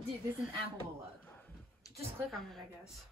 Dude, there's an apple below. Just click on it, I guess.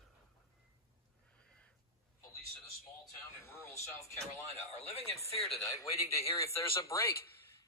Police in a small town in rural South Carolina are living in fear tonight, waiting to hear if there's a break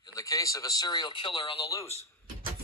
in the case of a serial killer on the loose.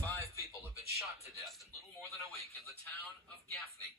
Five people have been shot to death in little more than a week in the town of Gaffney.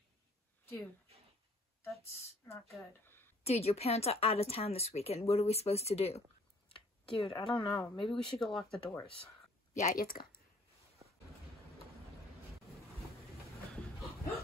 Dude, that's not good. Dude, your parents are out of town this weekend. What are we supposed to do? Dude, I don't know. Maybe we should go lock the doors. Yeah, let's go.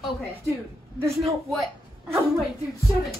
Okay, dude, there's no what? No way, dude, shut it.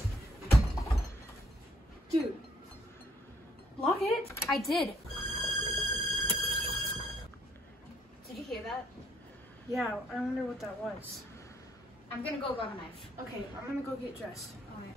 Dude, lock it. I did. Did you hear that? Yeah, I wonder what that was. I'm gonna go grab a knife. Okay, I'm gonna go get dressed. Alright.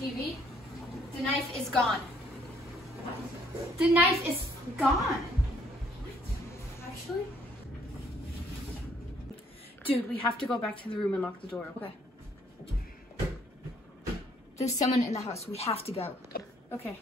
Stevie, the knife is gone. The knife is gone. Actually, dude, we have to go back to the room and lock the door. Okay. There's someone in the house. We have to go. Okay.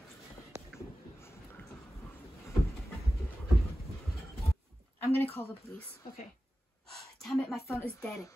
I'm gonna call the police. Okay. Damn it, my phone is dead.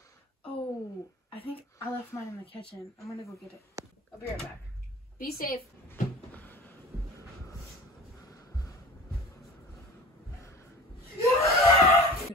Oh, I think I left mine in the kitchen. I'm gonna go get it. I'll be right back. Be safe.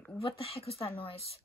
What the heck was that noise?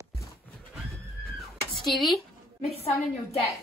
Stevie? Make a sound and you're dead.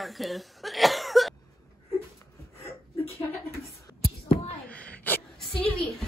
America. The cat. She's alive. Stevie!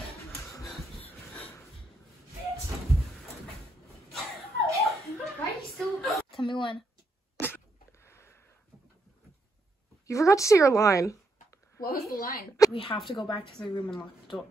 Why are you still... Tell me when. You forgot to say your line. What was the line? We have to go back to the room and lock the door.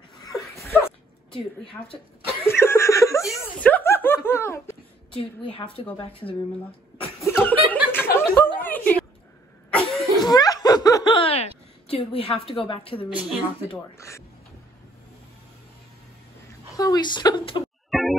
Dude, we have to. Dude, we have to go back to the room and lock. Dude, we have to go back to the room and lock the door. Chloe, stop the. Thank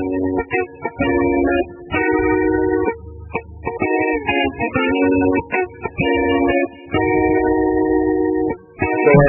you.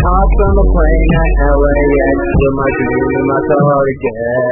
hopped on the plane at LAX with my dream I thought again.